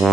Jack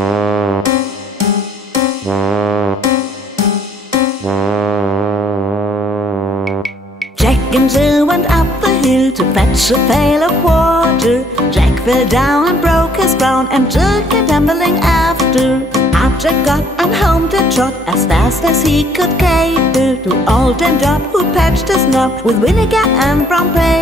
and Jill went up the hill to fetch a pail of water. Jack fell down and broke his crown, and Jill came tumbling after. Up Jack got and home to Trot as fast as he could caper to old Dame Dob, who patched his knob with vinegar and brown paper.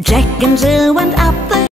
Jack and Jill went up the